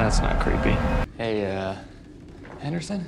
That's not creepy. Hey, uh, Henderson?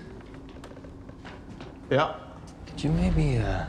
Yeah. Could you maybe, uh,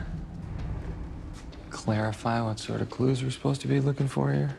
clarify what sort of clues we're supposed to be looking for here?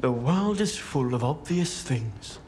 The world is full of obvious things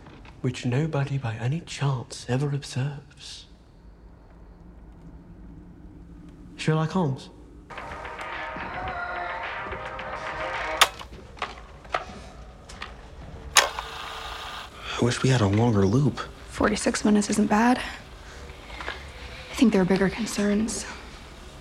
which nobody by any chance ever observes. Sherlock Holmes. I wish we had a longer loop. 46 minutes isn't bad. I think there are bigger concerns.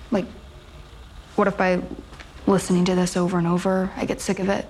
Like, what if by listening to this over and over, I get sick of it?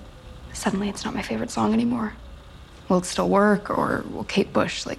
Suddenly it's not my favorite song anymore. Will it still work, or will Kate Bush, like,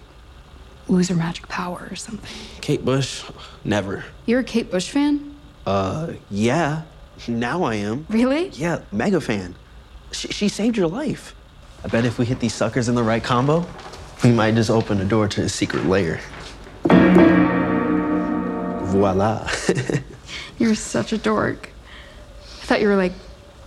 lose her magic power or something? Kate Bush? Never. You're a Kate Bush fan? Uh, yeah. Now I am. Really? Yeah, mega fan. She, she saved your life. I bet if we hit these suckers in the right combo, we might just open a door to a secret lair. Voila. You're such a dork. I thought you were like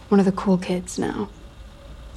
one of the cool kids now.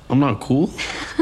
I'm not cool.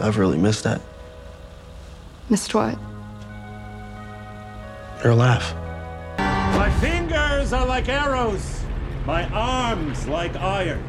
I've really missed that. Missed what? Your laugh. My fingers are like arrows, my arms like iron,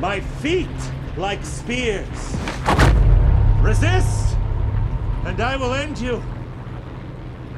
my feet like spears. Resist, and I will end you.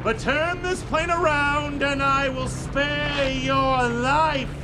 But turn this plane around, and I will spare your life.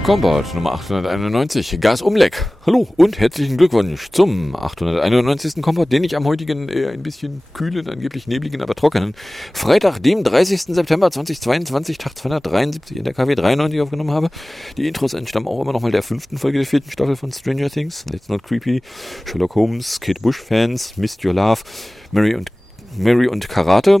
Combat Nummer 891, Gasumleck. Hallo und herzlichen Glückwunsch zum 891. Combat, den ich am heutigen eher ein bisschen kühlen, angeblich nebligen, aber trockenen Freitag, dem 30. September 2022, Tag 273 in der KW 93 aufgenommen habe. Die Intros entstammen auch immer noch mal der fünften Folge der vierten Staffel von Stranger Things. Let's Not Creepy, Sherlock Holmes, Kate Bush Fans, Missed Your Love, Mary und Mary und Karate.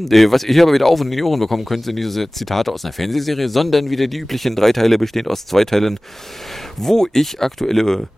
Äh, Was ihr aber wieder auf und in die Ohren bekommen könnt, sind diese Zitate aus einer Fernsehserie, sondern wieder die üblichen drei Teile, bestehend aus zwei Teilen, wo ich aktuelle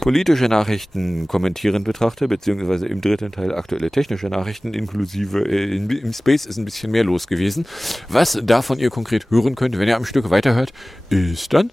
politische Nachrichten kommentierend betrachte, beziehungsweise im dritten Teil aktuelle technische Nachrichten, inklusive äh, in, im Space ist ein bisschen mehr los gewesen. Was davon ihr konkret hören könnt, wenn ihr am Stück weiterhört, ist dann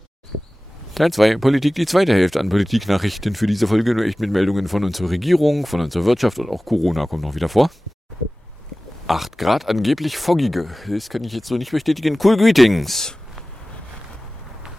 Teil 2, Politik, die zweite Hälfte an Politiknachrichten für diese Folge, nur echt mit Meldungen von unserer Regierung, von unserer Wirtschaft und auch Corona kommt noch wieder vor. 8 Grad angeblich foggige. Das kann ich jetzt so nicht bestätigen. Cool Greetings.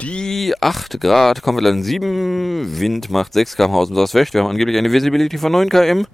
Die 8 Grad kommen wir dann 7. Wind macht 6 km aus dem Südwest. Wir haben angeblich eine Visibility von 9 km.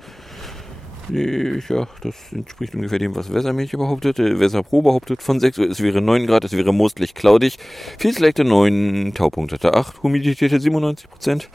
Ja, das entspricht ungefähr dem, was Wesermilch behauptet. Äh, Weserpro behauptet von 6 Uhr. Es wäre 9 Grad, es wäre mostlich cloudig. Viel Selekte 9, Taupunkt hatte 8, Humidität 97%.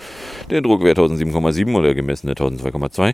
Der Druckwert 1007,7 oder gemessene 1002,2.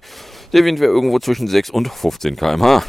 Der Wind wäre irgendwo zwischen 6 und 15 km/h.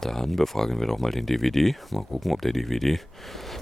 Dann befragen wir doch mal den DVD. Mal gucken, ob der DVD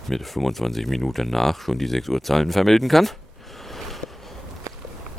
mit 25 Minuten nach schon die 6 Uhr Zahlen vermelden kann.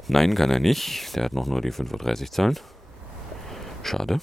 Nein, kann er nicht. Der hat noch nur die 5.30 Uhr Zahlen. Schade.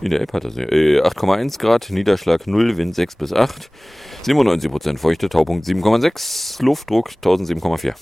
In der App hat er sie. Äh, 8,1 Grad, Niederschlag 0, Wind 6 bis 8, 97% Feuchte, Taupunkt 7,6, Luftdruck 1007,4.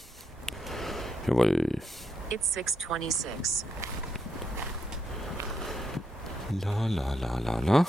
Jawohl. It's 626. La la la la la.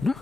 Na?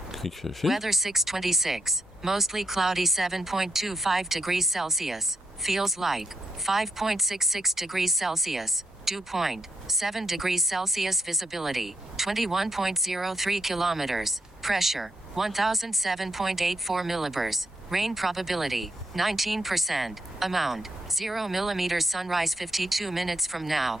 Krieg ich? Weather 626. Mostly cloudy 7.25 degrees Celsius. Feels like 5.66 degrees Celsius. Dew point 7 degrees Celsius. Visibility 21.03 kilometers. Pressure 1007.84 millibars. Rain probability 19%. Amount 0 millimeters. Sunrise 52 minutes from now.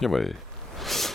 Jawohl.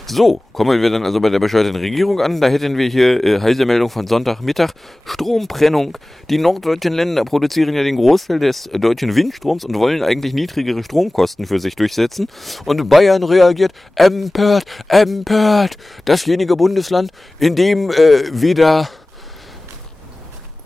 So, kommen wir dann also bei der bescheuerten Regierung an. Da hätten wir hier äh, heiße Meldung von Sonntagmittag. Stromprennung. Die norddeutschen Länder produzieren ja den Großteil des deutschen Windstroms und wollen eigentlich niedrigere Stromkosten für sich durchsetzen. Und Bayern reagiert empört, empört. Dasjenige Bundesland, in dem äh, weder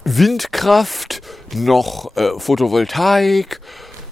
Windkraft, noch äh, Photovoltaik,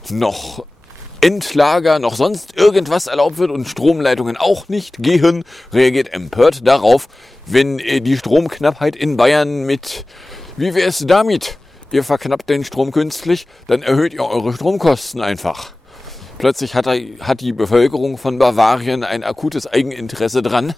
noch Endlager, noch sonst irgendwas erlaubt wird und Stromleitungen auch nicht gehen, reagiert empört darauf, wenn äh, die Stromknappheit in Bayern mit, wie wäre es damit? Ihr verknappt den Strom künstlich, dann erhöht ihr eure Stromkosten einfach. Plötzlich hat, er, hat die Bevölkerung von Bavarien ein akutes Eigeninteresse dran,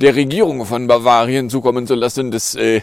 der Regierung von Bavarien zukommen zu lassen, dass äh,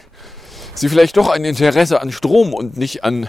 sie vielleicht doch ein Interesse an Strom und nicht an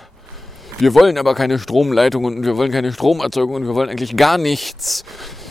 wir wollen aber keine Stromleitungen und wir wollen keine Stromerzeugung und wir wollen eigentlich gar nichts.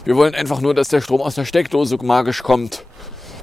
Wir wollen einfach nur, dass der Strom aus der Steckdose magisch kommt.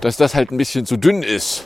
Dass das halt ein bisschen zu dünn ist.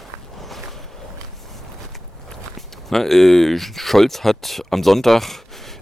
Na, äh, Scholz hat am Sonntag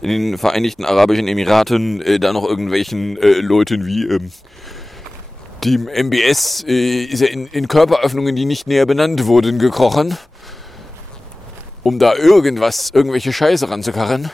in den Vereinigten Arabischen Emiraten äh, da noch irgendwelchen äh, Leuten wie ähm, dem MBS äh, ist er in, in Körperöffnungen, die nicht näher benannt wurden, gekrochen um da irgendwas, irgendwelche Scheiße ranzukarren.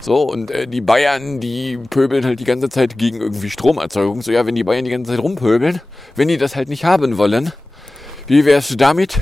So, und äh, die Bayern, die pöbeln halt die ganze Zeit gegen irgendwie Stromerzeugung. So, ja, wenn die Bayern die ganze Zeit rumpöbeln, wenn die das halt nicht haben wollen, wie wär's damit?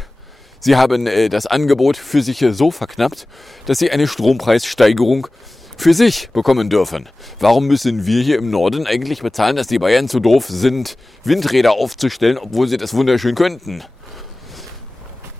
Sie haben äh, das Angebot für sich so verknappt, dass sie eine Strompreissteigerung für sich bekommen dürfen. Warum müssen wir hier im Norden eigentlich bezahlen, dass die Bayern zu doof sind, Windräder aufzustellen, obwohl sie das wunderschön könnten?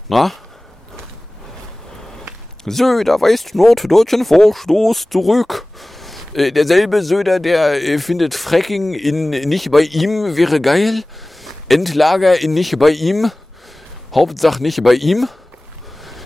Na? Söder weist norddeutschen Vorstoß zurück. Äh, derselbe Söder, der äh, findet Fracking in nicht bei ihm wäre geil. Endlager in nicht bei ihm. Hauptsache nicht bei ihm.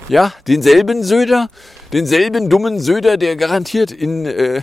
Ja, denselben Söder, denselben dummen Söder, der garantiert in äh,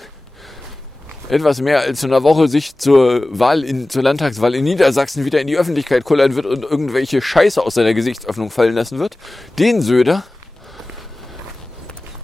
etwas mehr als einer Woche sich zur Wahl in, zur Landtagswahl in Niedersachsen wieder in die Öffentlichkeit kullern wird und irgendwelche Scheiße aus seiner Gesichtsöffnung fallen lassen wird. Den Söder,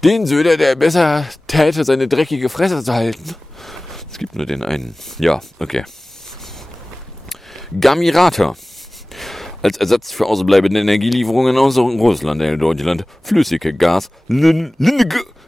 den Söder, der besser täte, seine dreckige Fresse zu halten. Es gibt nur den einen. Ja, okay. Gamirata. Als Ersatz für ausbleibende Energielieferungen aus Russland erhält Deutschland flüssige Gas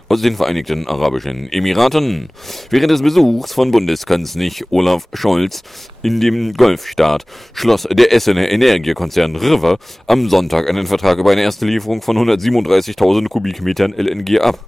aus den Vereinigten Arabischen Emiraten. Während des Besuchs von Bundeskanzler Olaf Scholz in dem Golfstaat schloss der Essener Energiekonzern River am Sonntag einen Vertrag über eine erste Lieferung von 137.000 Kubikmetern LNG ab.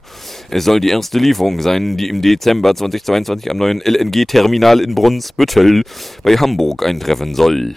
Es soll die erste Lieferung sein, die im Dezember 2022 am neuen LNG-Terminal in Brunsbüttel bei Hamburg eintreffen soll.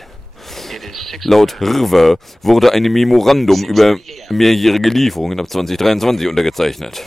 Laut River wurde ein Memorandum über mehrjährige Lieferungen ab 2023 untergezeichnet.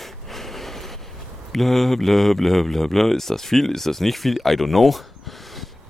Bla bla bla bla bla. Ist das viel? Ist das nicht viel? I don't know.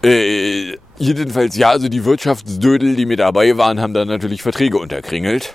Äh, jedenfalls, ja, also die Wirtschaftsdödel, die mit dabei waren, haben dann natürlich Verträge unterkringelt.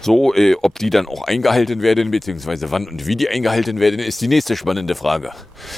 So, äh, ob die dann auch eingehalten werden, beziehungsweise wann und wie die eingehalten werden, ist die nächste spannende Frage.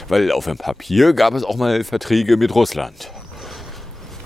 Weil auf dem Papier gab es auch mal Verträge mit Russland.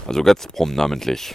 Also Gazprom namentlich.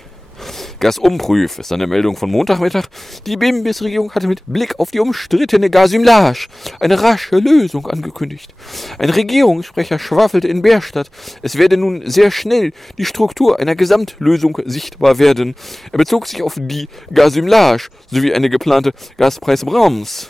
Gasumprüf ist eine Meldung von Montagmittag. Die BMWs-Regierung hatte mit Blick auf die umstrittene Gasumlage eine rasche Lösung angekündigt. Ein Regierungssprecher schwafelte in Bärstadt, es werde nun sehr schnell die Struktur einer Gesamtlösung sichtbar werden. Er bezog sich auf die Gasumlage sowie eine geplante Gaspreisbremse.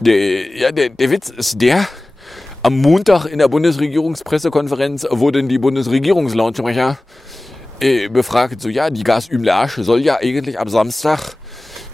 Der, ja, der, der Witz ist der, am Montag in der Bundesregierungspressekonferenz wurden die Bundesregierungslautsprecher äh, befragt, so ja, die Gasümlage soll ja eigentlich ab Samstag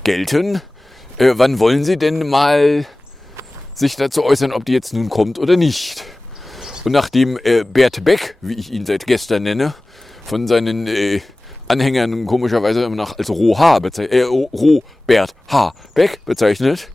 gelten. Äh, wann wollen Sie denn mal sich dazu äußern, ob die jetzt nun kommt oder nicht? Und nachdem äh, Bert Beck, wie ich ihn seit gestern nenne, von seinen äh, Anhängern komischerweise immer noch als Roh bezeichnet, äh, Robert H. Beck bezeichnet,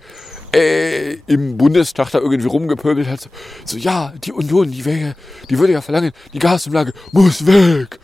äh, im Bundestag da irgendwie rumgepöbelt hat. So, ja, die Union, die, wäre, die würde ja verlangen, die Gasumlage muss weg.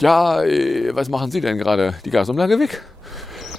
Ja, äh, was machen Sie denn gerade? Die Gasumlage weg?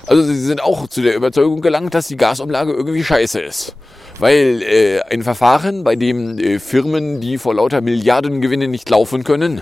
Also Sie sind auch zu der Überzeugung gelangt, dass die Gasumlage irgendwie scheiße ist. Weil äh, ein Verfahren, bei dem äh, Firmen, die vor lauter Milliardengewinne nicht laufen können,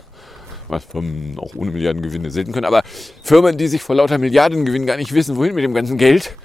was Firmen auch ohne Milliardengewinne selten können, aber Firmen, die sich vor lauter Milliardengewinnen gar nicht wissen, wohin mit dem ganzen Geld,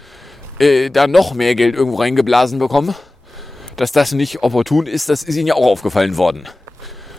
äh, da noch mehr Geld irgendwo reingeblasen bekommen, dass das nicht opportun ist, das ist ihnen ja auch aufgefallen worden.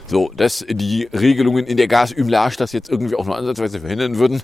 So, dass die Regelungen in der Gasümlage das jetzt irgendwie auch nur ansatzweise verhindern würden,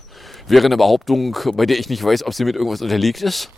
wäre eine Behauptung, bei der ich nicht weiß, ob sie mit irgendwas unterlegt ist.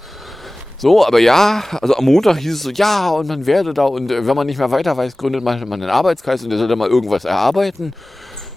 So, aber ja, also am Montag hieß es so, ja, und man werde da, und äh, wenn man nicht mehr weiter weiß, gründet man einen Arbeitskreis und der soll da mal irgendwas erarbeiten.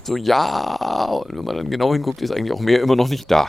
So, ja, und wenn man dann genau hinguckt, ist eigentlich auch mehr immer noch nicht da.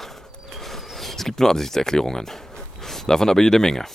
Es gibt nur Absichtserklärungen. Davon aber jede Menge.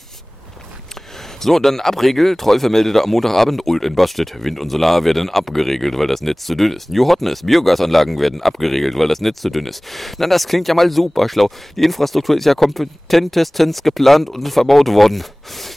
So, dann Abregel. Troll vermeldete am Montagabend, Old and Busted. Wind und Solar werden abgeregelt, weil das Netz zu dünn ist. New Hotness. Biogasanlagen werden abgeregelt, weil das Netz zu dünn ist. Na, das klingt ja mal super schlau. Die Infrastruktur ist ja kompetentestens geplant und verbaut worden.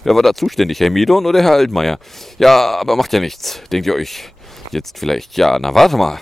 Wer war da zuständig? Herr Miedon oder Herr Altmaier? Ja, aber macht ja nichts. Denkt ihr euch jetzt vielleicht, ja, na warte mal.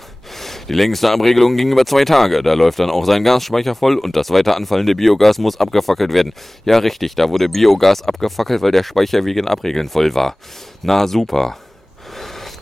Die längste Abregelung ging über zwei Tage. Da läuft dann auch sein Gasspeicher voll und das weiter anfallende Biogas muss abgefackelt werden. Ja, richtig, da wurde Biogas abgefackelt, weil der Speicher wegen Abregeln voll war. Na super.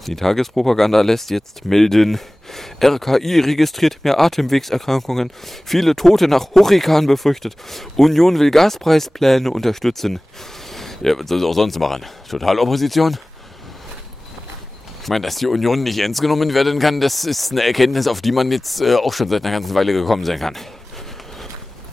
Die Tagespropaganda lässt jetzt melden, RKI registriert mehr Atemwegserkrankungen, viele Tote nach Hurrikan befürchtet, Union will Gaspreispläne unterstützen. Ja, was soll sie auch sonst machen? Totalopposition? Ich meine, dass die Union nicht ernst genommen werden kann, das ist eine Erkenntnis, auf die man jetzt äh, auch schon seit einer ganzen Weile gekommen sein kann.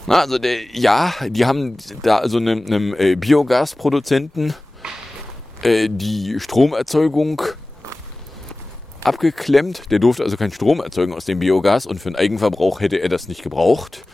Also der, ja, die haben da also einem, einem äh, Biogasproduzenten äh, die Stromerzeugung abgeklemmt. Der durfte also keinen Strom erzeugen aus dem Biogas und für den Eigenverbrauch hätte er das nicht gebraucht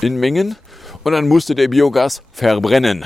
in Mengen. Und dann musste der Biogas verbrennen.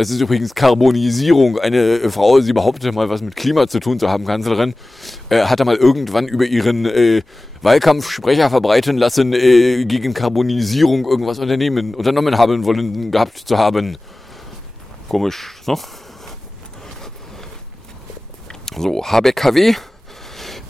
Das ist übrigens Karbonisierung. Eine Frau, sie behauptete mal, was mit Klima zu tun zu haben, Kanzlerin, äh, hatte mal irgendwann über ihren äh, Wahlkampfsprecher verbreiten lassen, äh, gegen Karbonisierung irgendwas unternehmen, unternommen haben wollen, gehabt zu haben. Komisch, ne? So, Habeck KW.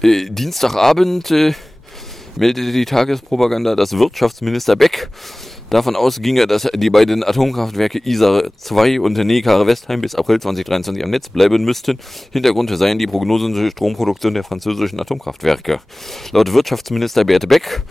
Äh, Dienstagabend äh, meldete die Tagespropaganda, dass Wirtschaftsminister Beck davon ausginge, dass die beiden Atomkraftwerke Isar 2 und Neckar-Westheim bis April 2023 am Netz bleiben müssten. Hintergrund seien die Prognosen zur Stromproduktion der französischen Atomkraftwerke. Laut Wirtschaftsminister Bert Beck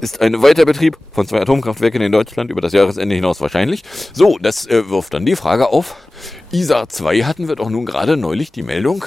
ist ein Weiterbetrieb von zwei Atomkraftwerken in Deutschland über das Jahresende hinaus wahrscheinlich. So, das äh, wirft dann die Frage auf. Isar 2 hatten wir doch nun gerade neulich die Meldung.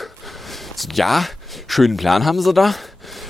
Ja, schönen Plan haben sie da.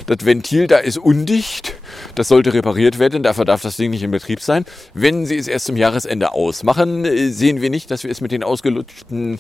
Das Ventil da ist undicht. Das sollte repariert werden. Dafür darf das Ding nicht in Betrieb sein. Wenn sie es erst zum Jahresende ausmachen, äh, sehen wir nicht, dass wir es mit den ausgelutschten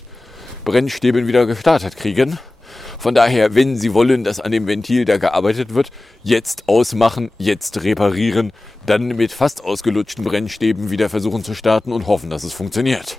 Brennstäben wieder gestartet kriegen. Von daher, wenn Sie wollen, dass an dem Ventil da gearbeitet wird, jetzt ausmachen, jetzt reparieren, dann mit fast ausgelutschten Brennstäben wieder versuchen zu starten und hoffen, dass es funktioniert.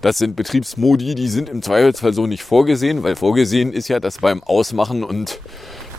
Das sind Betriebsmodi, die sind im Zweifelsfall so nicht vorgesehen, weil vorgesehen ist ja, dass beim Ausmachen und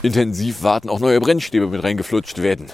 intensiv warten auch neue Brennstäbe mit reingeflutscht werden.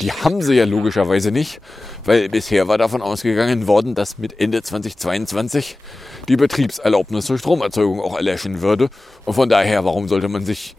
Die haben sie ja logischerweise nicht, weil bisher war davon ausgegangen worden, dass mit Ende 2022 die Betriebserlaubnis zur Stromerzeugung auch erlöschen würde. Und von daher, warum sollte man sich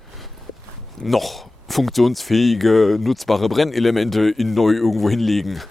noch funktionsfähige, nutzbare Brennelemente in neu irgendwo hinlegen?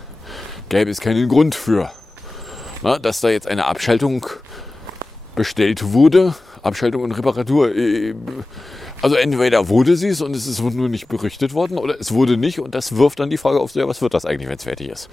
Gäbe es keinen Grund für. Na, dass da jetzt eine Abschaltung bestellt wurde, Abschaltung und Reparatur. äh, Also entweder wurde sie es und es ist nur nicht berichtet worden oder es wurde nicht und das wirft dann die Frage auf, ja, was wird das eigentlich, wenn es fertig ist?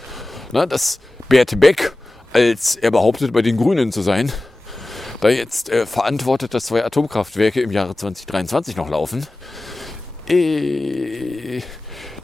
Na, dass Bert Beck, als er behauptet, bei den Grünen zu sein, da jetzt äh, verantwortet, dass zwei Atomkraftwerke im Jahre 2023 noch laufen, äh,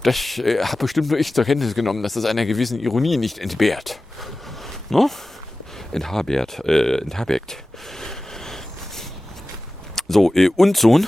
das äh, habe bestimmt nur ich zur Kenntnis genommen, dass das einer gewissen Ironie nicht entbehrt. Ne? Enthabert, äh, enthabergt. So, äh, und Sohn.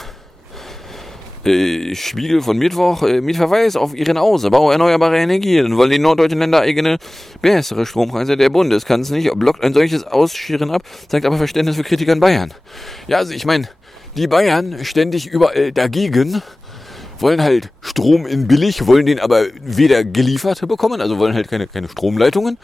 Äh, Spiegel von Mittwoch äh, mit Verweis auf ihren Ausbau erneuerbarer Energien wollen die norddeutschen Länder eigene bessere Strompreise. Der Bund kann es nicht, blockt ein solches Ausscheren ab, zeigt aber Verständnis für Kritiker in Bayern. Ja, also ich meine, die Bayern ständig überall dagegen, wollen halt Strom in billig, wollen den aber weder geliefert bekommen, also wollen halt keine, keine Stromleitungen,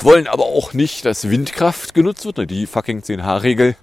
wollen aber auch nicht, dass Windkraft genutzt wird, ne, die fucking 10H-Regel,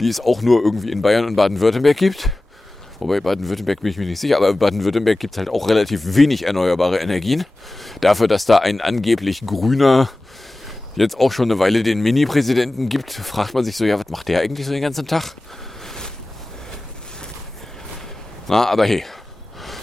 die es auch nur irgendwie in Bayern und Baden-Württemberg gibt. Wobei Baden-Württemberg bin ich mir nicht sicher, aber in Baden-Württemberg gibt es halt auch relativ wenig erneuerbare Energien. Dafür, dass da ein angeblich grüner jetzt auch schon eine Weile den Mini-Präsidenten gibt, fragt man sich so, ja, was macht der eigentlich so den ganzen Tag? Na, aber hey.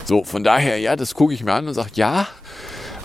So, von daher, ja, das gucke ich mir an und sage, ja,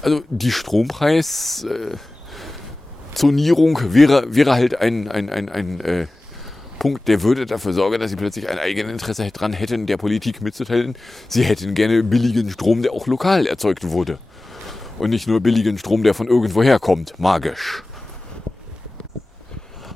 also die Strompreis-Zonierung wäre, wäre halt ein, ein, ein, ein äh, Punkt, der würde dafür sorgen, dass sie plötzlich ein eigenes Interesse dran hätten, der Politik mitzuteilen, sie hätten gerne billigen Strom, der auch lokal erzeugt wurde. Und nicht nur billigen Strom, der von irgendwoher kommt, magisch.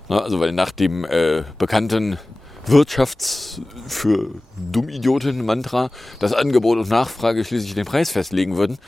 Na, also, weil nach dem äh, bekannten Wirtschafts- für Dummidioten-Mantra, das Angebot und Nachfrage schließlich den Preis festlegen würden.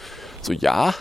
So ja,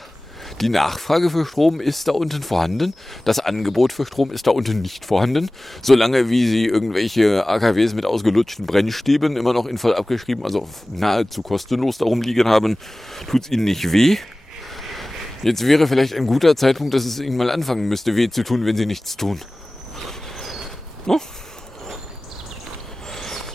Die Nachfrage für Strom ist da unten vorhanden. Das Angebot für Strom ist da unten nicht vorhanden. Solange wie sie irgendwelche AKWs mit ausgelutschten Brennstäben immer noch in voll abgeschrieben, also nahezu kostenlos darum liegen haben, tut's ihnen nicht weh. Jetzt wäre vielleicht ein guter Zeitpunkt, dass es ihnen mal anfangen müsste, weh zu tun, wenn sie nichts tun. No?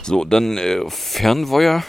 So, dann äh, Fernweuer.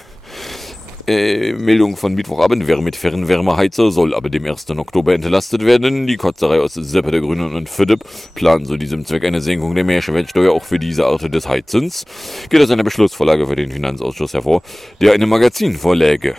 Äh, Meldung von Mittwochabend. Wer mit Fernwärmeheizer soll aber dem 1. Oktober entlastet werden. Die Kotzerei aus Seppe der Grünen und FIDIP planen zu diesem Zweck eine Senkung der Mehrwertsteuer auch für diese Art des Heizens. Geht aus einer Beschlussvorlage für den Finanzausschuss hervor, der eine Magazin vorläge.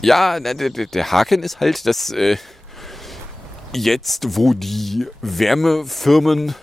Ja, der Haken ist halt, dass äh, jetzt, wo die Wärmefirmen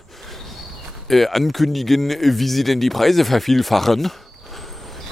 äh, ankündigen, wie sie denn die Preise vervielfachen,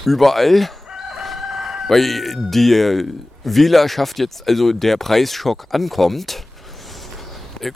überall bei der Wählerschaft jetzt also der Preisschock ankommt,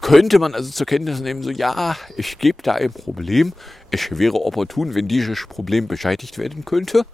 könnte man also zur Kenntnis nehmen, so ja, ich gebe da ein Problem, es wäre opportun, wenn dieses Problem beseitigt werden könnte.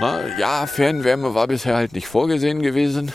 Na, ja, Fernwärme war bisher halt nicht vorgesehen gewesen.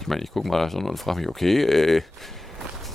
Ich meine, ich gucke mal da so und frage mich, okay, äh,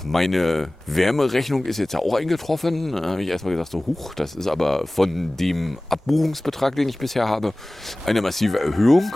meine Wärmerechnung ist jetzt ja auch eingetroffen. Da habe ich erstmal gesagt, so huch, das ist aber von dem Abbuchungsbetrag, den ich bisher habe, eine massive Erhöhung.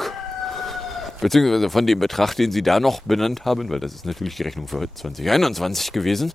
Beziehungsweise von dem Betrag, den Sie da noch benannt haben, weil das ist natürlich die Rechnung für 2021 gewesen.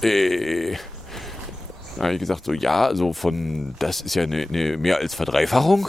Äh, da habe ich gesagt, so ja, also von, das ist ja eine, eine mehr als Verdreifachung.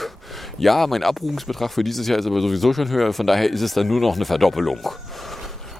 Ja, mein Abbuchungsbetrag für dieses Jahr ist aber sowieso schon höher, von daher ist es dann nur noch eine Verdoppelung.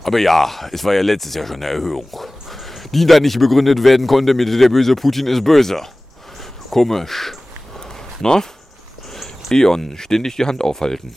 Aber ja, es war ja letztes Jahr schon eine Erhöhung, die dann nicht begründet werden konnte mit der böse Putin ist böse. Komisch. Na? Eon, ständig die Hand aufhalten.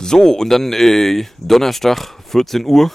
So, und dann äh, Donnerstag, 14 Uhr,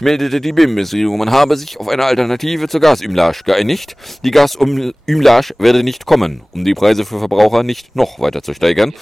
meldete die Bundesregierung, man habe sich auf eine Alternative zur Gasumlage geeinigt. Die Gasumlage werde nicht kommen, um die Preise für Verbraucher nicht noch weiter zu steigern.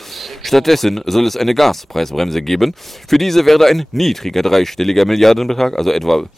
Stattdessen soll es eine Gaspreisbremse geben. Für diese werde ein niedriger dreistelliger Milliardenbetrag, also etwa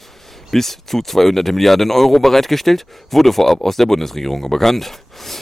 bis zu 200 Milliarden Euro bereitgestellt, wurde vorab aus der Bundesregierung bekannt.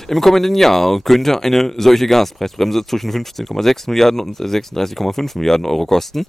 Im kommenden Jahr könnte eine solche Gaspreisbremse zwischen 15,6 Milliarden und 36,5 Milliarden Euro kosten,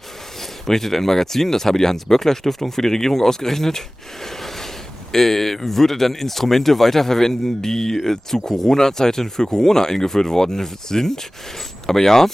berichtet ein Magazin, das habe die Hans-Böckler-Stiftung für die Regierung ausgerechnet. Äh, würde dann Instrumente weiterverwenden, die äh, zu Corona-Zeiten für Corona eingeführt worden sind. Aber ja,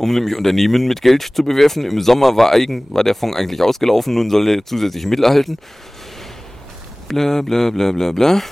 um nämlich Unternehmen mit Geld zu bewerfen. Im Sommer war, eigen, war der Fonds eigentlich ausgelaufen, nun soll er zusätzliche Mittel erhalten. Bla bla bla bla bla.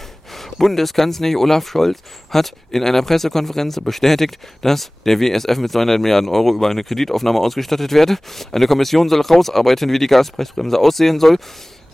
Bundeskanzler Olaf Scholz hat in einer Pressekonferenz bestätigt, dass der WSF mit 200 Milliarden Euro über eine Kreditaufnahme ausgestattet werde. Eine Kommission soll rausarbeiten, wie die Gaspreisbremse aussehen soll.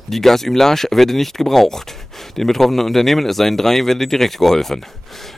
Die Gasumlage werde nicht gebraucht. Den betroffenen Unternehmen, es seien drei, werde direkt geholfen.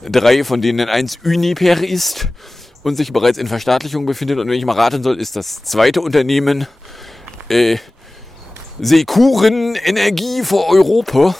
Drei, von denen eins Uniper ist und sich bereits in Verstaatlichung befindet. Und wenn ich mal raten soll, ist das zweite Unternehmen äh, Sekuren Energie für Europa,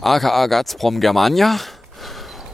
aka Gazprom Germania.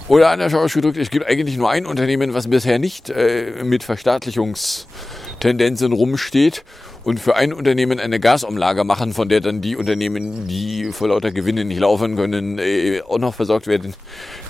Oder anders ausgedrückt, es gibt eigentlich nur ein Unternehmen, was bisher nicht äh, mit Verstaatlichungstendenzen rumsteht und für ein Unternehmen eine Gasumlage machen, von der dann die Unternehmen, die vor lauter Gewinne nicht laufen können, äh, auch noch versorgt werden.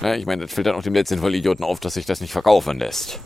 Na, ich meine, das fällt dann auch dem letzten Vollidioten auf, dass sich das nicht verkaufen lässt.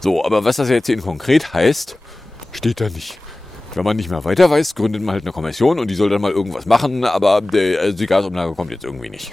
So, aber was das jetzt hier in konkret heißt, steht da nicht. Wenn man nicht mehr weiter weiß, gründet man halt eine Kommission und die soll dann mal irgendwas machen, aber äh, also die Gasumlage kommt jetzt irgendwie nicht.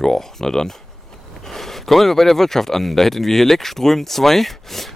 Ja, na dann. Kommen wir bei der Wirtschaft an. Da hätten wir hier Leckström 2.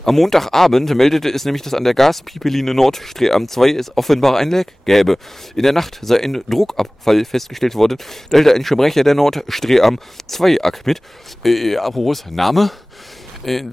Am Montagabend meldete es nämlich, dass an der Gaspipeline Nordstream 2 es offenbar ein Leck gäbe. In der Nacht sei ein Druckabfall festgestellt worden. Da hält ein Sprecher der Nordstream 2 AK mit. Äh, apropos Name. Äh,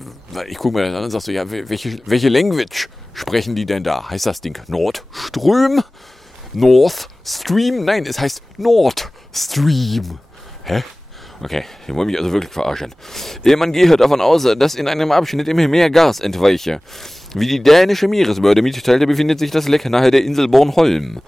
ich gucke mir das an und sag so, ja, welche, welche Language sprechen die denn da? Heißt das Ding Nordström? North Stream? Nein, es heißt Nord Stream. Hä? Okay, die wollen mich also wirklich verarschen. Man gehe davon aus, dass in einem Abschnitt immer mehr Gas entweiche. Wie die dänische Meeresbehörde mitteilte, befindet sich das Leck nahe der Insel Bornholm.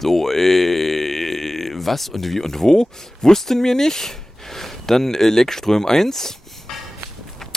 So, äh, was und wie und wo? Wussten wir nicht. Dann äh, Leckström 1.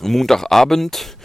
Montagabend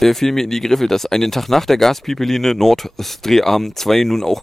äh, fiel mir in die Griffel, dass einen Tag nach der Gaspipeline Nord Stream 2 nun auch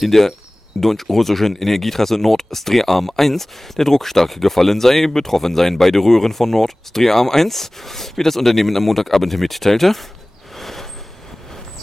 in der deutsch-russischen Energietrasse Nord Stream 1 der Druck stark gefallen sei. Betroffen seien beide Röhren von Nord Stream 1, wie das Unternehmen am Montagabend mitteilte.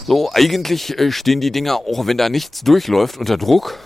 So, eigentlich äh, stehen die Dinger, auch wenn da nichts durchläuft, unter Druck.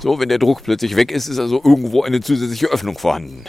So, wenn der Druck plötzlich weg ist, ist also irgendwo eine zusätzliche Öffnung vorhanden.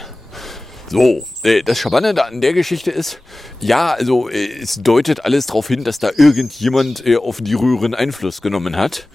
So, äh, das Spannende an der Geschichte ist, ja, also äh, es deutet alles darauf hin, dass da irgendjemand auf die Röhren Einfluss genommen hat,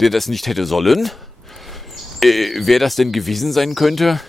der das nicht hätte sollen. Äh, wer das denn gewesen sein könnte?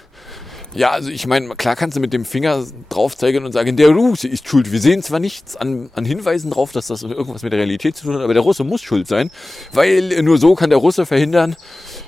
Ja, also ich meine, klar kannst du mit dem Finger drauf zeigen und sagen, der Russe ist schuld. Wir sehen zwar nichts an, an Hinweisen drauf, dass das irgendwas mit der Realität zu tun hat, aber der Russe muss schuld sein, weil nur so kann der Russe verhindern,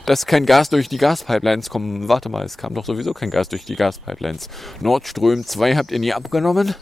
dass kein Gas durch die Gaspipelines kommt. Warte mal, es kam doch sowieso kein Gas durch die Gaspipelines. Nordström 2 habt ihr nie abgenommen.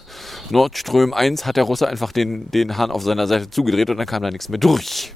Nordström 1 hat der Russe einfach den, den Hahn auf seiner Seite zugedreht und dann kam da nichts mehr durch.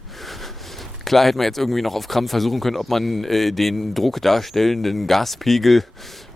Klar hätte man jetzt irgendwie noch auf Krampf versuchen können, ob man äh, den Druck darstellenden Gaspegel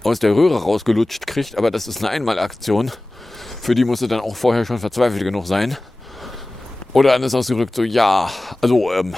aus der Röhre rausgelutscht kriegt, aber das ist eine Einmalaktion. Für die musste dann auch vorher schon verzweifelt genug sein. Oder anders ausgedrückt, so ja, also ähm,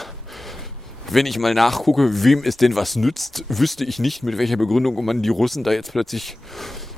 wenn ich mal nachgucke, wem es denn was nützt, wüsste ich nicht, mit welcher Begründung man die Russen da jetzt plötzlich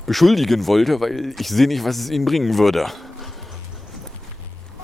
beschuldigen wollte, weil ich sehe nicht, was es ihnen bringen würde.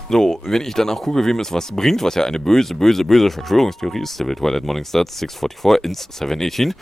So, wenn ich danach gucke, wem es was bringt, was ja eine böse, böse, böse Verschwörungstheorie ist, Civil Twilight Morning Stars 644 ins 718,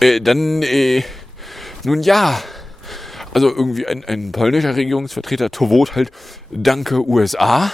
äh, dann, äh, nun ja, also irgendwie ein, ein polnischer Regierungsvertreter towot halt Danke USA.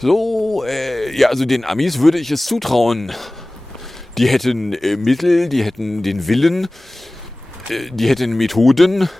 So, äh, ja, also den Amis würde ich es zutrauen. Die hätten äh, Mittel, die hätten den Willen, äh, die hätten Methoden.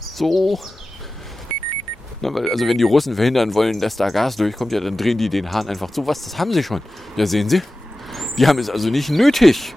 So. Weil, also wenn die Russen verhindern wollen, dass da Gas durchkommt, ja, dann drehen die den Hahn einfach zu. Was, das haben sie schon. Ja, sehen Sie. Die haben es also nicht nötig.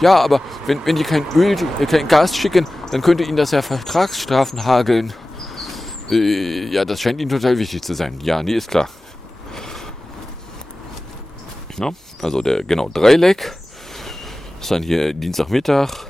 Ja, aber wenn, wenn die kein Öl, äh, kein Gas schicken, dann könnte ihnen das ja Vertragsstrafen hageln. Äh, ja, das scheint ihnen total wichtig zu sein. Ja, nee, ist klar. Ja, also der, genau, Dreileck. Ist dann hier Dienstagmittag.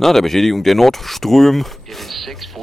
Na, der Beschädigung der Nordström.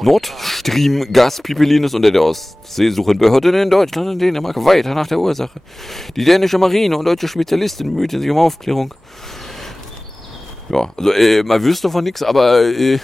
Nordstream Gaspipelin ist unter der Ostseesuchenbehörde in Deutschland und Dänemark weiter nach der Ursache. Die dänische Marine und deutsche Spezialisten bemühten sich um Aufklärung. Ja, also äh, man wüsste von nichts, aber äh,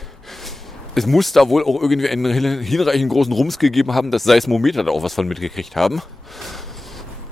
es muss da wohl auch irgendwie einen hinreichend großen Rums gegeben haben, dass Seismometer da auch was von mitgekriegt haben.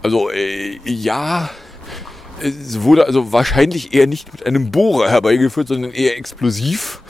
Also äh, ja, es wurde also wahrscheinlich eher nicht mit einem Bohrer herbeigeführt, sondern eher explosiv.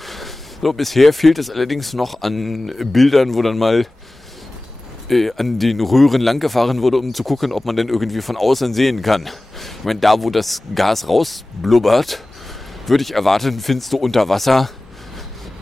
So, bisher fehlt es allerdings noch an Bildern, wo dann mal äh, an den Röhren langgefahren wurde, um zu gucken, ob man denn irgendwie von außen sehen kann. Ich meine, da wo das Gas rausblubbert, würde ich erwarten, findest du unter Wasser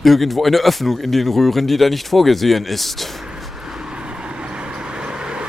irgendwo eine Öffnung in den Röhren, die da nicht vorgesehen ist.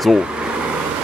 So,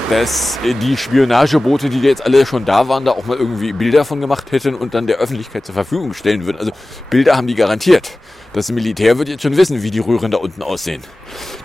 dass äh, die Spionageboote, die jetzt alle schon da waren, da auch mal irgendwie Bilder von gemacht hätten und dann der Öffentlichkeit zur Verfügung stellen würden. Also Bilder haben die garantiert. Das Militär wird jetzt schon wissen, wie die Röhren da unten aussehen.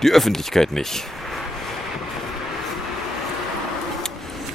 Die Öffentlichkeit nicht.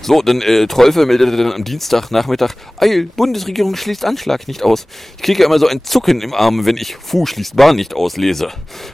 So, dann äh, Trollfe meldete dann am Dienstagnachmittag, Eil, Bundesregierung schließt Anschlag nicht aus. Ich kriege immer so ein Zucken im Arm, wenn ich Fu schließt Bahn nicht auslese.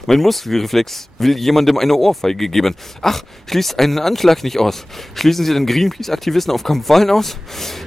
Mein Muskelreflex will jemandem eine Ohrfeige geben. Ach, schließt einen Anschlag nicht aus. Schließen Sie den Greenpeace-Aktivisten auf Kampfwallen aus?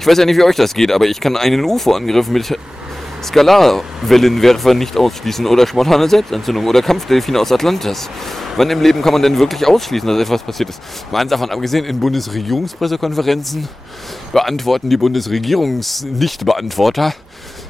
Ich weiß ja nicht, wie euch das geht, aber ich kann einen UFO-Angriff mit Skalarwellenwerfer nicht ausschließen oder spontane Selbstentzündung oder Kampfdelfine aus Atlantis. Wann im Leben kann man denn wirklich ausschließen, dass etwas passiert ist? Mal eins davon abgesehen, in Bundesregierungspressekonferenzen beantworten die Bundesregierungsnichtbeantworter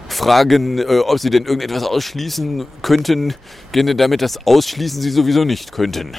Fragen, äh, ob sie denn irgendetwas ausschließen könnten, gerne damit, das ausschließen sie sowieso nicht könnten.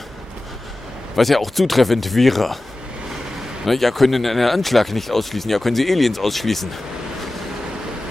Was ja auch zutreffend wäre. Ne, ja, können einen Anschlag nicht ausschließen, ja, können sie Aliens ausschließen.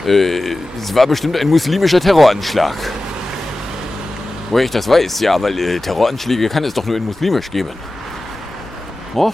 Äh, es war bestimmt ein muslimischer Terroranschlag. Woher ich das weiß? Ja, weil äh, Terroranschläge kann es doch nur in muslimisch geben. Oh,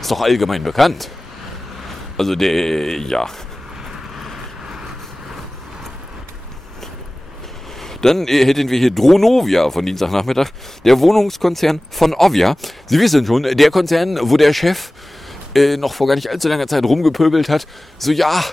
ist doch allgemein bekannt. Also der, ja. Dann äh, hätten wir hier Dronovia von Dienstagnachmittag, der Wohnungskonzern von Ovia. Sie wissen schon, der Konzern, wo der Chef äh, noch vor gar nicht allzu langer Zeit rumgepöbelt hat. So, ja,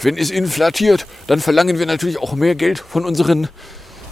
wenn es inflatiert, dann verlangen wir natürlich auch mehr Geld von unseren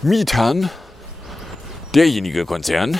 Mietern. Derjenige Konzern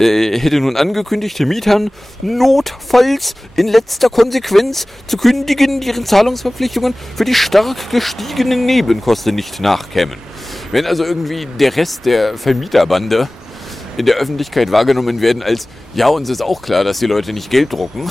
äh, hätte nun angekündigt, den Mietern notfalls in letzter Konsequenz zu kündigen, deren Zahlungsverpflichtungen für die stark gestiegenen Nebenkosten nicht nachkämen. Wenn also irgendwie der Rest der Vermieterbande in der Öffentlichkeit wahrgenommen werden als, ja, uns ist auch klar, dass die Leute nicht Geld drucken.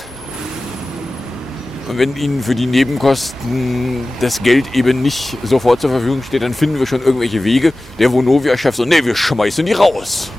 Und wenn ihnen für die Nebenkosten das Geld eben nicht sofort zur Verfügung steht, dann finden wir schon irgendwelche Wege. Der Vonovia-Chef so, nee, wir schmeißen die raus.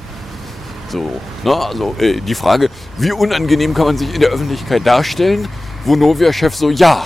So, ne? also äh, die Frage, wie unangenehm kann man sich in der Öffentlichkeit darstellen? Vonovia-Chef so, ja.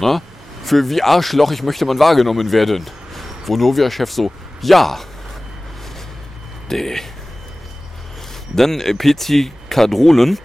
Na? Für wie arschlochig möchte man wahrgenommen werden? Vonovia-Chef so, ja. Nee. Dann äh, PC Kadrolen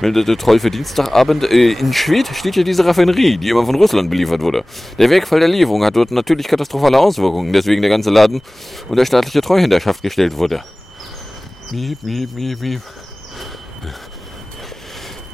meldete Troll für Dienstagabend. Äh, in Schwedt steht ja diese Raffinerie, die immer von Russland beliefert wurde. Der Wegfall der Lieferung hat dort natürlich katastrophale Auswirkungen, deswegen der ganze Laden unter staatliche Treuhänderschaft gestellt wurde. Miep, miep, miep, miep.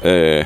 Äh,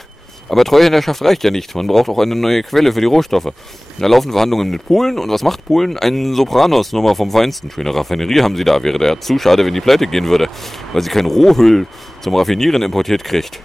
aber Treuhänderschaft reicht ja nicht. Man braucht auch eine neue Quelle für die Rohstoffe. Da laufen Verhandlungen mit Polen und was macht Polen? Einen Sopranos Nummer vom Feinsten. Schöne Raffinerie haben sie da. Wäre der zu schade, wenn die pleite gehen würde, weil sie kein Rohöl zum Raffinieren importiert kriegt.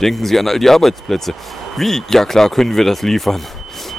Denken Sie an all die Arbeitsplätze. Wie? Ja klar, können wir das liefern.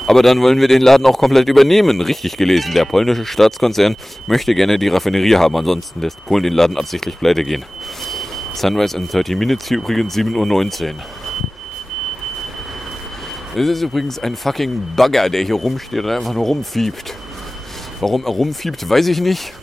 Aber dann wollen wir den Laden auch komplett übernehmen. Richtig gelesen. Der polnische Staatskonzern möchte gerne die Raffinerie haben. Ansonsten lässt Polen den Laden absichtlich pleite gehen. Sunrise in 30 Minutes hier übrigens 7.19 Uhr. Das ist übrigens ein fucking Bagger, der hier rumsteht und einfach nur rumfiebt. Warum er rumfiebt, weiß ich nicht.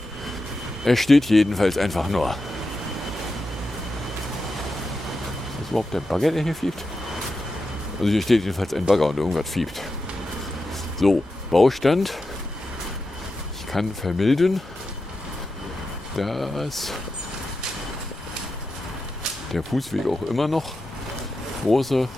Er steht jedenfalls einfach nur. Ist das überhaupt der Bagger, der hier fiebt? Also hier steht jedenfalls ein Bagger und irgendwas fiebt. So, Baustand. Ich kann vermelden, dass der Fußweg auch immer noch große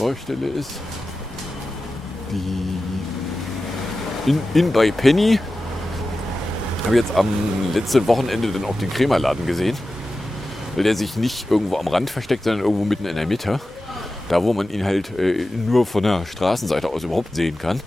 Baustelle ist. Die in, in bei Penny. Habe jetzt am letzten Wochenende dann auch den Krämerladen gesehen. Weil der sich nicht irgendwo am Rand versteckt, sondern irgendwo mitten in der Mitte. Da, wo man ihn halt äh, nur von der Straßenseite aus überhaupt sehen kann.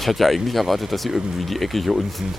Ich hatte ja eigentlich erwartet, dass sie irgendwie die Ecke hier unten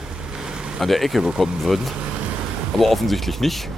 an der Ecke bekommen würden. Aber offensichtlich nicht.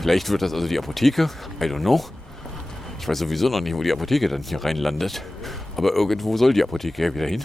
Vielleicht wird das also die Apotheke. I don't know. Ich weiß sowieso noch nicht, wo die Apotheke dann hier reinlandet. Aber irgendwo soll die Apotheke ja wieder hin.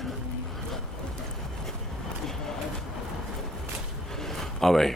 Aber hey,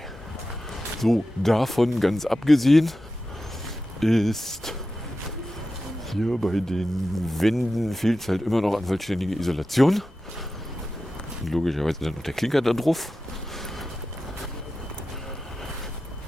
so davon ganz abgesehen ist hier bei den Wänden fehlt es halt immer noch an vollständiger Isolation. Und logischerweise dann noch der Klinker da drauf.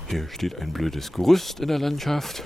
Hier steht ein blödes Gerüst in der Landschaft.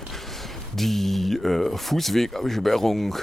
Die äh, Fußwegabsperrung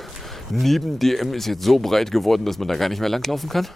neben DM ist jetzt so breit geworden, dass man da gar nicht mehr langlaufen kann.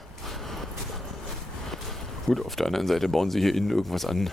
Gut, auf der anderen Seite bauen sie hier innen irgendwas an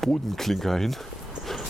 Bodenklinker hin.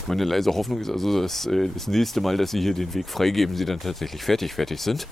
Meine leise Hoffnung ist also, dass äh, das nächste Mal, dass sie hier den Weg freigeben, sie dann tatsächlich fertig fertig sind.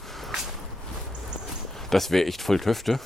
Das wäre echt voll Töfte.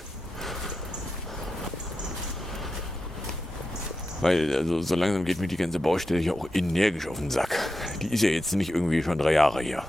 Weil also so langsam geht mir die ganze Baustelle hier auch energisch auf den Sack. Die ist ja jetzt nicht irgendwie schon drei Jahre hier.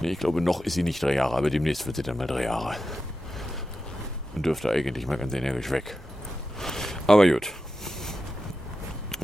Nee, ich glaube, noch ist sie nicht drei Jahre, aber demnächst wird sie dann mal drei Jahre. Und dürfte eigentlich mal ganz energisch weg. Aber gut.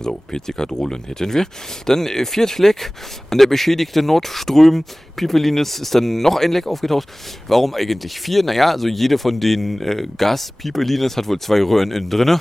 So, PC-Kadrolen hätten wir. Dann äh, Viertleck an der beschädigten Nordström. Pipelines ist dann noch ein Leck aufgetaucht. Warum eigentlich vier? Naja, also jede von den äh, Gas-Pipelines hat wohl zwei Röhren innen drinne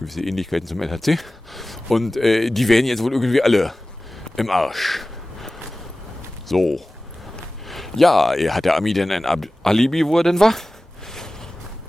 gewisse Ähnlichkeiten zum LHC. Und äh, die wären jetzt wohl irgendwie alle im Arsch. So. Ja, hat der Ami denn ein Ab Alibi, wo er denn war?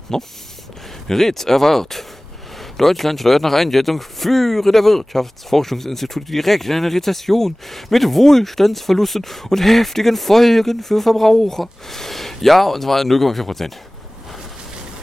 No? Räts erwart. Deutschland steuert nach Einschätzung führender Wirtschaftsforschungsinstitute direkt in eine Rezession mit Wohlstandsverlusten und heftigen Folgen für Verbraucher. Ja, und zwar 0,4 Prozent.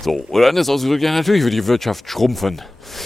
So, oder anders ausgedrückt, ja, natürlich wird die Wirtschaft schrumpfen.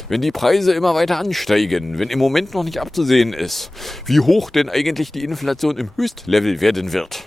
Wenn die Preise immer weiter ansteigen, wenn im Moment noch nicht abzusehen ist, wie hoch denn eigentlich die Inflation im Höchstlevel werden wird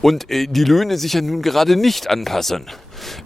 und äh, die Löhne sich ja nun gerade nicht anpassen,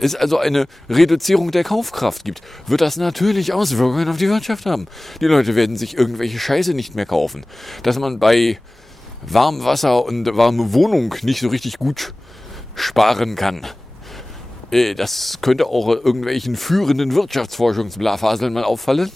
es also eine Reduzierung der Kaufkraft gibt, wird das natürlich Auswirkungen auf die Wirtschaft haben. Die Leute werden sich irgendwelche Scheiße nicht mehr kaufen. Dass man bei Warmwasser und warme Wohnung nicht so richtig gut sparen kann. Äh, das könnte auch irgendwelchen führenden Wirtschaftsforschungsblafaseln mal auffallen.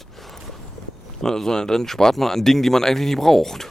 Sondern dann spart man an Dingen, die man eigentlich nicht braucht.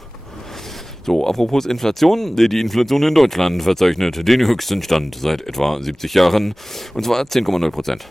So, apropos Inflation. Die Inflation in Deutschland verzeichnet den höchsten Stand seit etwa 70 Jahren. Und zwar 10,0 Prozent.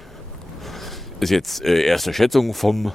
Ist jetzt äh, erste Schätzung vom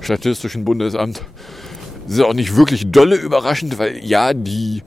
Statistischen Bundesamt. Das ist auch nicht wirklich dolle überraschend, weil ja, die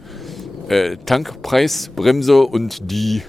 äh, Tankpreisbremse und die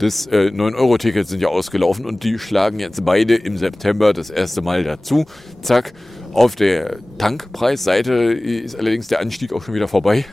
des äh, 9-Euro-Tickets sind ja ausgelaufen und die schlagen jetzt beide im September das erste Mal dazu. Zack. Auf der Tankpreisseite ist allerdings der Anstieg auch schon wieder vorbei.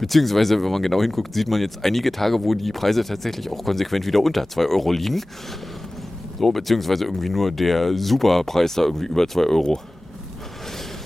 Beziehungsweise, wenn man genau hinguckt, sieht man jetzt einige Tage, wo die Preise tatsächlich auch konsequent wieder unter 2 Euro liegen. So, beziehungsweise irgendwie nur der Superpreis da irgendwie über 2 Euro.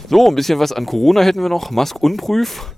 So, ein bisschen was an Corona hätten wir noch. Mask unprüf.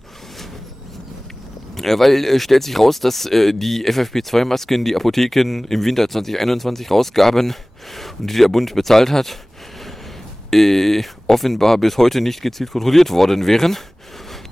Ja, weil äh, stellt sich raus, dass äh, die FFP2-Masken die Apotheken im Winter 2021 rausgaben und die der Bund bezahlt hat, äh, offenbar bis heute nicht gezielt kontrolliert worden wären,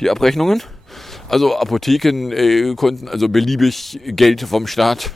die Abrechnungen. Also Apotheken äh, konnten also beliebig Geld vom Staat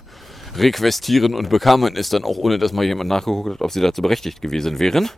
requestieren und bekamen es dann auch, ohne dass mal jemand nachgeguckt hat, ob sie dazu berechtigt gewesen wären.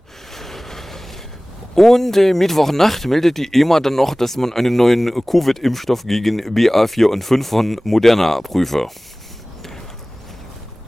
Und äh, Mittwochnacht meldet die EMA dann noch, dass man einen neuen Covid-Impfstoff gegen BA4 und 5 von Moderna prüfe.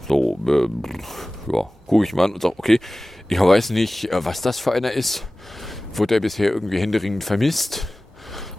So, äh, ja, gucke ich mal an und sage, okay, ich weiß nicht, äh, was das für einer ist. Wurde er bisher irgendwie händeringend vermisst.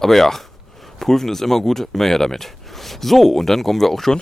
Aber ja, prüfen ist immer gut, immer her damit. So, und dann kommen wir auch schon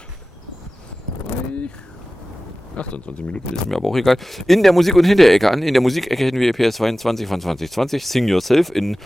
28 Minuten ist mir aber auch egal. In der Musik- und Hinterecke an. In der Musikecke hätten wir PS 22 von 2020, Sing Yourself in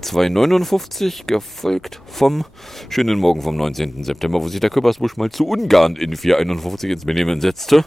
259, gefolgt vom schönen Morgen vom 19. September, wo sich der Köppersbusch mal zu Ungarn in 451 ins Benehmen setzte.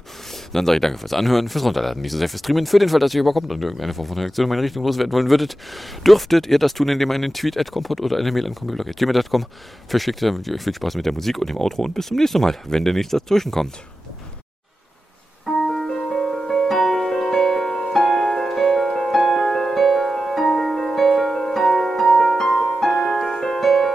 Dann sage ich danke fürs Anhören, fürs Runterladen, nicht so sehr fürs Streamen. Für den Fall, dass ihr überkommt und irgendeine Form von Reaktion in meine Richtung loswerden wollen würdet, dürftet ihr das tun, indem ihr einen Tweet at kompot oder eine Mail an kombiblog.gmail.com verschickt. Dann wünsche ich euch viel Spaß mit der Musik und dem Outro und bis zum nächsten Mal, wenn der nichts dazwischen kommt.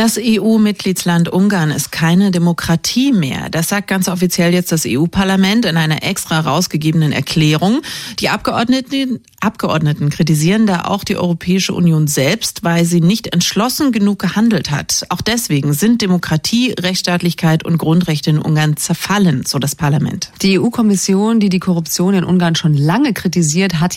Das EU-Mitgliedsland Ungarn ist keine Demokratie mehr. Das sagt ganz offiziell jetzt das EU-Parlament in einer extra rausgegebenen Erklärung. Die Abgeordneten, Abgeordneten kritisieren da auch die Europäische Union selbst, weil sie nicht entschlossen genug gehandelt hat. Auch deswegen sind Demokratie, Rechtsstaatlichkeit und Grundrechte in Ungarn zerfallen, so das Parlament. Die EU-Kommission, die die Korruption in Ungarn schon lange kritisiert, hat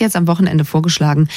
jetzt am Wochenende vorgeschlagen,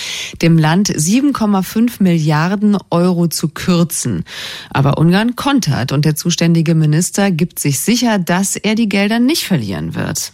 dem Land 7,5 Milliarden Euro zu kürzen. Aber Ungarn kontert und der zuständige Minister gibt sich sicher, dass er die Gelder nicht verlieren wird.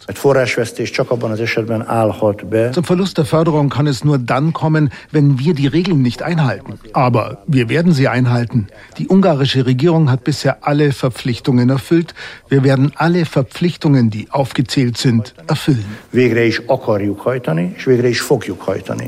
Zum Verlust der Förderung kann es nur dann kommen, wenn wir die Regeln nicht einhalten. Aber wir werden sie einhalten. Die ungarische Regierung hat bisher alle Verpflichtungen erfüllt. Wir werden alle Verpflichtungen, die aufgezählt sind, erfüllen.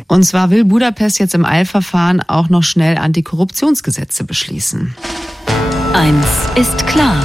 Und zwar will Budapest jetzt im Eilverfahren auch noch schnell Antikorruptionsgesetze beschließen. Eins ist klar.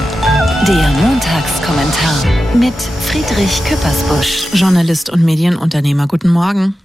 Der Montagskommentar mit Friedrich Küppersbusch. Journalist und Medienunternehmer. Guten Morgen.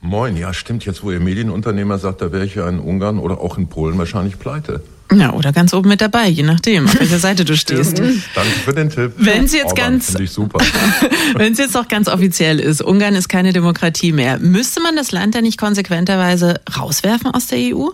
Moin, ja, stimmt. Jetzt, wo ihr Medienunternehmer sagt, da wäre ich ja in Ungarn oder auch in Polen wahrscheinlich pleite. Ja, oder ganz oben mit dabei, je nachdem, auf welcher Seite du stehst. Danke für den Tipp. Wenn es jetzt Orban, ganz, Finde ich super. wenn es jetzt auch ganz offiziell ist, Ungarn ist keine Demokratie mehr, müsste man das Land da nicht konsequenterweise rauswerfen aus der EU?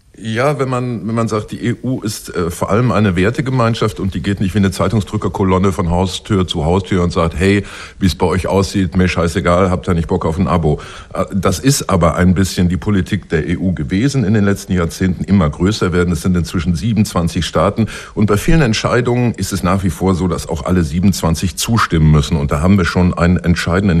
Ja, wenn man, wenn man sagt, die EU ist äh, vor allem eine Wertegemeinschaft und die geht nicht wie eine Zeitungsdrückerkolonne von Haustür zu Haustür und sagt, hey, wie es bei euch aussieht, mir scheißegal, habt ihr nicht Bock auf ein Abo. Äh, das ist aber ein bisschen die Politik der EU gewesen in den letzten Jahrzehnten, immer größer werden. Es sind inzwischen 27 Staaten und bei vielen Entscheidungen ist es nach wie vor so, dass auch alle 27 zustimmen müssen und da haben wir schon einen entscheidenden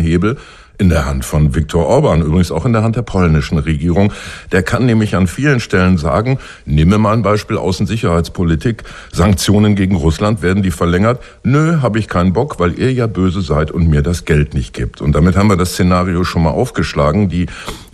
Hebel in der Hand von Viktor Orban, übrigens auch in der Hand der polnischen Regierung. Der kann nämlich an vielen Stellen sagen, nehme mal ein Beispiel Außensicherheitspolitik, Sanktionen gegen Russland, werden die verlängert? Nö, habe ich keinen Bock, weil ihr ja böse seid und mir das Geld nicht gibt. Und damit haben wir das Szenario schon mal aufgeschlagen. Die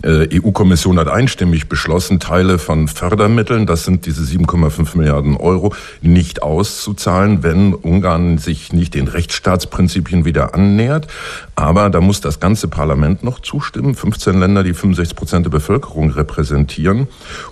EU-Kommission hat einstimmig beschlossen, Teile von Fördermitteln, das sind diese 7,5 Milliarden Euro, nicht auszuzahlen, wenn Ungarn sich nicht den Rechtsstaatsprinzipien wieder annähert. Aber da muss das ganze Parlament noch zustimmen. 15 Länder, die 65 Prozent der Bevölkerung repräsentieren.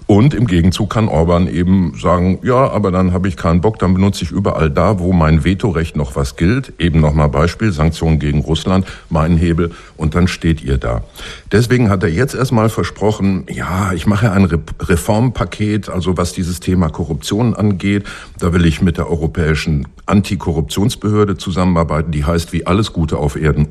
Und im Gegenzug kann Orban eben sagen, ja, aber dann habe ich keinen Bock, dann benutze ich überall da, wo mein Vetorecht noch was gilt. Eben nochmal Beispiel, Sanktionen gegen Russland, mein Hebel. Und dann steht ihr da. Deswegen hat er jetzt erstmal versprochen, ja, ich mache ein Re Reformpaket, also was dieses Thema Korruption angeht. Da will ich mit der Europäischen Antikorruptionsbehörde zusammenarbeiten, die heißt wie alles Gute auf Erden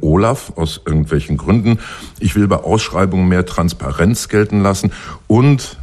Olaf aus irgendwelchen Gründen. Ich will bei Ausschreibungen mehr Transparenz gelten lassen und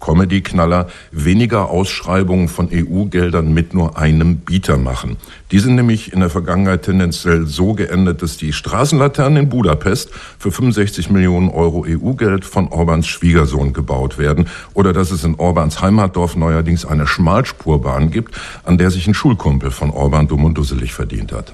Comedy-Knaller, weniger Ausschreibungen von EU-Geldern mit nur einem Bieter machen. Die sind nämlich in der Vergangenheit tendenziell so geendet, dass die Straßenlaternen in Budapest für 65 Millionen Euro EU-Geld von Orbans Schwiegersohn gebaut werden oder dass es in Orbans Heimatdorf neuerdings eine Schmalspurbahn gibt, an der sich ein Schulkumpel von Orban dumm und dusselig verdient hat.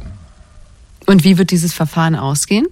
Und wie wird dieses Verfahren ausgehen?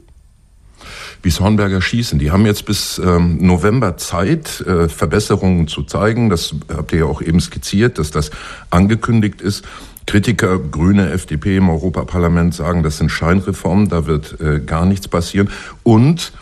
Wie Hornberger schießen. Die haben jetzt bis ähm, November Zeit, äh, Verbesserungen zu zeigen. Das habt ihr ja auch eben skizziert, dass das angekündigt ist. Kritiker, Grüne, FDP im Europaparlament sagen, das sind Scheinreformen, da wird äh, gar nichts passieren. Und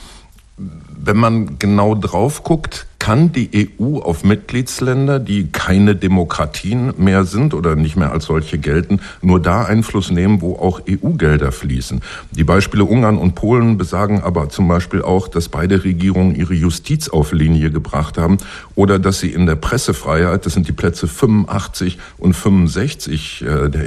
wenn man genau drauf guckt, kann die EU auf Mitgliedsländer, die keine Demokratien mehr sind oder nicht mehr als solche gelten, nur da Einfluss nehmen, wo auch EU-Gelder fließen. Die Beispiele Ungarn und Polen besagen aber zum Beispiel auch, dass beide Regierungen ihre Justiz auf Linie gebracht haben oder dass sie in der Pressefreiheit, das sind die Plätze 85 und 65 äh, der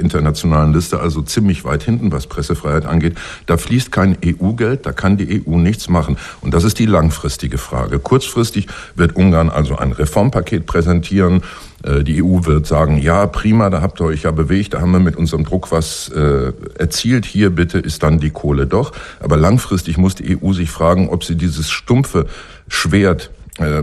internationalen Liste, also ziemlich weit hinten, was Pressefreiheit angeht, da fließt kein EU-Geld, da kann die EU nichts machen. Und das ist die langfristige Frage. Kurzfristig wird Ungarn also ein Reformpaket präsentieren. Äh, die EU wird sagen, ja, prima, da habt ihr euch ja bewegt, da haben wir mit unserem Druck was äh, erzielt. Hier bitte ist dann die Kohle doch. Aber langfristig muss die EU sich fragen, ob sie dieses stumpfe Schwert äh,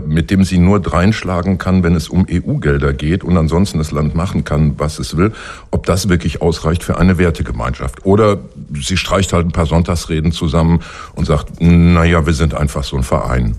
mit dem sie nur dreinschlagen kann, wenn es um EU-Gelder geht und ansonsten das Land machen kann, was es will, ob das wirklich ausreicht für eine Wertegemeinschaft. Oder sie streicht halt ein paar Sonntagsreden zusammen und sagt, naja, wir sind einfach so ein Verein.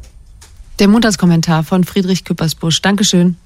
Der Montagskommentar von Friedrich Küppersbusch. Dankeschön.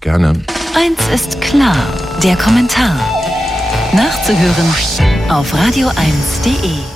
Gerne. Eins ist klar, der Kommentar. Nachzuhören auf radio1.de.